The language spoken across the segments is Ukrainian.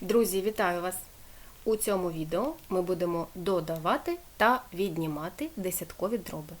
Друзі, вітаю вас! У цьому відео ми будемо додавати та віднімати десяткові дроби.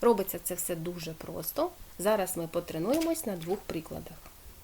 Робиться це все дуже просто. Зараз ми потренуємось на двох прикладах.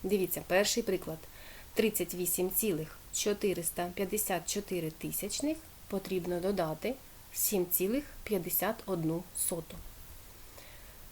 Дивіться, перший приклад. 38,454 тисячних потрібно додати 7,51 соту.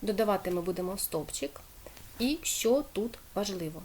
Додавати ми будемо стовпчик. І що тут важливо?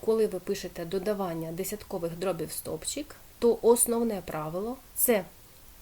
Коли ви пишете додавання десяткових дробів в стовпчик, то основне правило це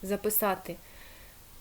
записати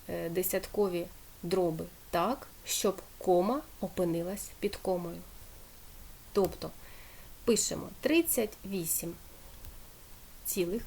е, десяткові дроби так, щоб кома опинилась під комою. Тобто пишемо 38 цілих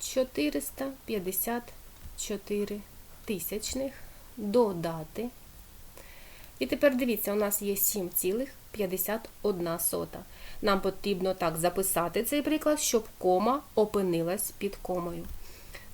454 тисячних додати. І тепер дивіться, у нас є 7,51 сота. Нам потрібно так записати цей приклад, щоб кома опинилась під комою.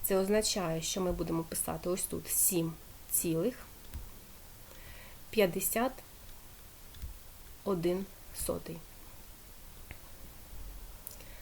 Це означає, що ми будемо писати ось тут 7,51 сотий.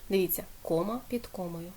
Дивіться, кома під комою.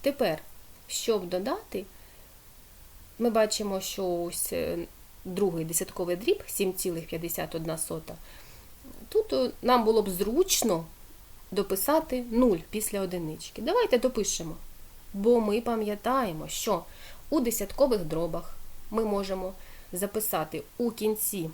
Тепер, щоб додати, ми бачимо, що ось е, другий десятковий дріб 7,51. Тут нам було б зручно дописати 0 після одинички. Давайте допишемо. Бо ми пам'ятаємо, що у десяткових дробах ми можемо записати у кінці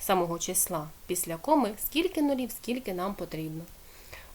самого числа після коми, скільки нулів, скільки нам потрібно.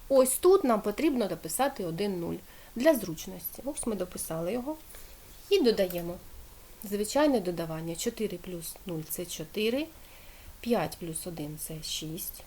Ось тут нам потрібно дописати 1 0 для зручності. Ось ми дописали його і додаємо. Звичайне додавання 4 плюс 0 це 4, 5 плюс 1 це 6,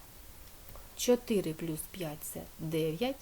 4 плюс 5 це 9,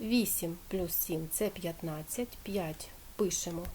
8 плюс 7 це 15, 5 пишемо,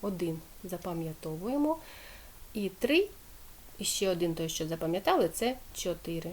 1 запам'ятовуємо. І 3, і ще один той, що запам'ятали, це 4.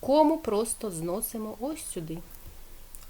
Кому просто зносимо ось сюди.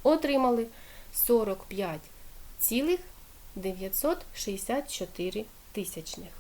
Отримали 45 цілих 964 тисячних.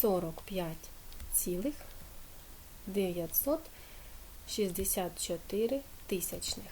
45 цілих 964 тисячних.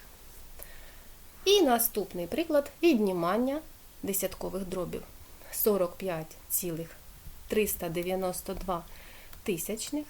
І наступний приклад віднімання десяткових дробів. 45 цілих 392 тисячних.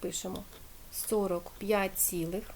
Пишемо 45 цілих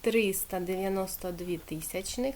392 тисячних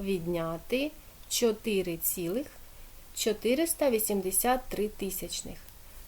відняти 4,483 тисячних.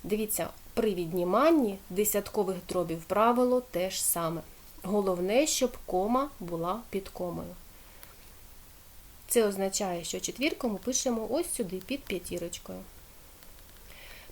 Дивіться, при відніманні десяткових дробів правило те ж саме. Головне, щоб кома була під комою. Це означає, що четвірку ми пишемо ось сюди під п'ятірочкою.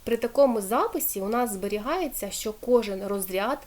При такому записі у нас зберігається, що кожен розряд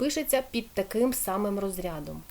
пишеться під таким самим розрядом.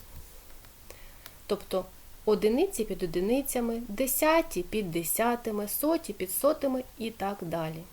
Тобто одиниці під одиницями, десяті під десятими, соті під сотими і так далі.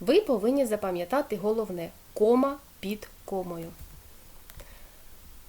Ви повинні запам'ятати головне кома під комою.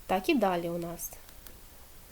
Так і далі у нас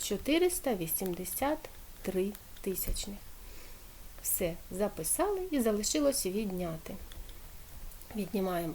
483 тисячних. Все, записали і залишилось відняти. Віднімаємо.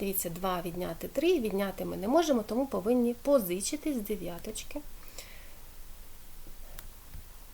Дивіться, 2 відняти 3, відняти ми не можемо, тому повинні позичити з дев'яточки.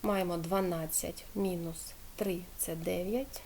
Маємо 12 мінус 3 це 9.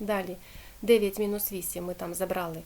Далі 9 мінус 8 ми там забрали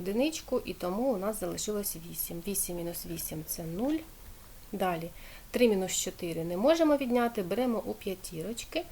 одиничку, і тому у нас залишилось 8. 8 мінус 8 це 0. Далі 3 мінус 4 не можемо відняти, беремо у п'ятірочки.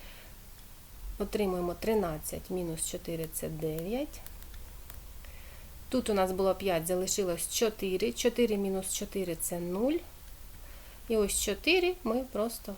Отримуємо 13 мінус 4 це 9. Тут у нас було 5, залишилось 4. 4 мінус 4 це 0. І ось 4 ми просто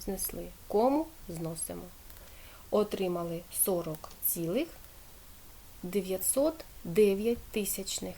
знесли. Кому зносимо. Отримали 40 цілих 909 тисячних.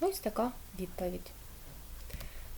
Ось така відповідь.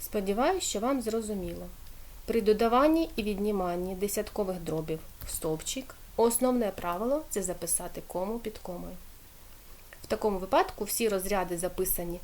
Сподіваюсь, що вам зрозуміло. При додаванні і відніманні десяткових дробів в стовпчик основне правило це записати кому під комою. В такому випадку всі розряди записані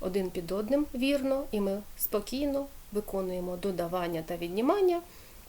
один під одним вірно, і ми спокійно виконуємо додавання та віднімання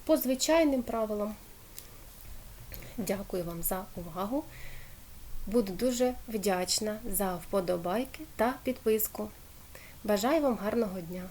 по звичайним правилам. Дякую вам за увагу. Буду дуже вдячна за вподобайки та підписку. Бажаю вам гарного дня!